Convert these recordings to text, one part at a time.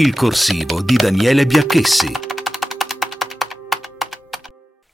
Il corsivo di Daniele Biacchessi.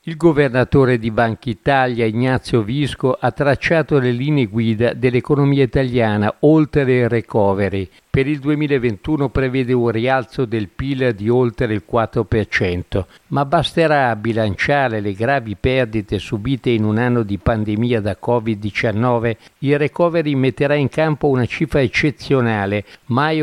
Il governatore di Banca Italia Ignazio Visco ha tracciato le linee guida dell'economia italiana oltre il recovery per il 2021 prevede un rialzo del PIL di oltre il 4%, ma basterà bilanciare le gravi perdite subite in un anno di pandemia da Covid-19. Il recovery metterà in campo una cifra eccezionale, mai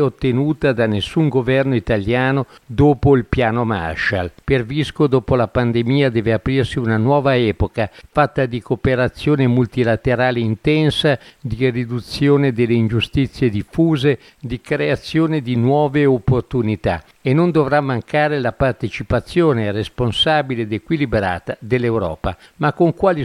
ottenuta da nessun governo italiano dopo il piano Marshall. Per Visco dopo la pandemia deve aprirsi una nuova epoca, fatta di cooperazione multilaterale intensa, di riduzione delle ingiustizie diffuse, di creazione di nuove opportunità e non dovrà mancare la partecipazione responsabile ed equilibrata dell'Europa. Ma con quali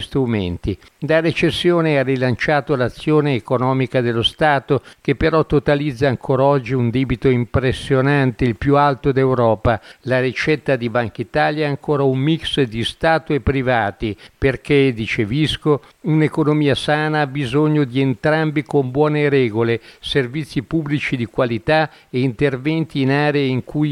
strumenti? Da recessione ha rilanciato l'azione economica dello Stato che però totalizza ancora oggi un debito impressionante, il più alto d'Europa. La ricetta di Banca Italia è ancora un mix di Stato e privati perché, dice Visco, un'economia sana ha bisogno di entrambi con buone regole, servizi pubblici di qualità e interventi in aree in cui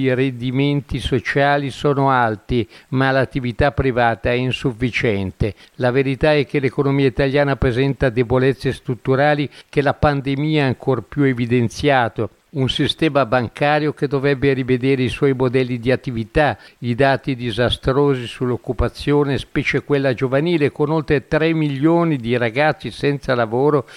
i rendimenti sociali sono alti, ma l'attività privata è insufficiente. La verità è che l'economia italiana presenta debolezze strutturali che la pandemia ha ancor più evidenziato un sistema bancario che dovrebbe rivedere i suoi modelli di attività, i dati disastrosi sull'occupazione, specie quella giovanile, con oltre 3 milioni di ragazzi senza lavoro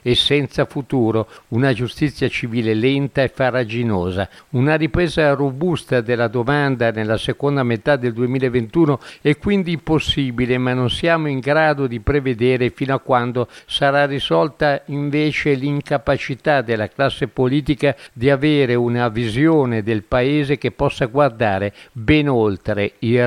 e senza futuro, una giustizia civile lenta e farraginosa, una ripresa robusta della domanda nella seconda metà del 2021 è quindi possibile, ma non siamo in grado di prevedere fino a quando sarà risolta invece l'incapacità della classe politica di avere una visione del paese che possa guardare ben oltre il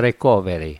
recovery.